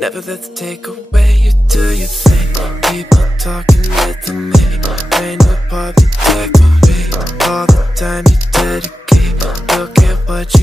Never let the takeaway you do your thing. People talking let them hate Ain't no part be decorate All the time you dedicate. Look at what you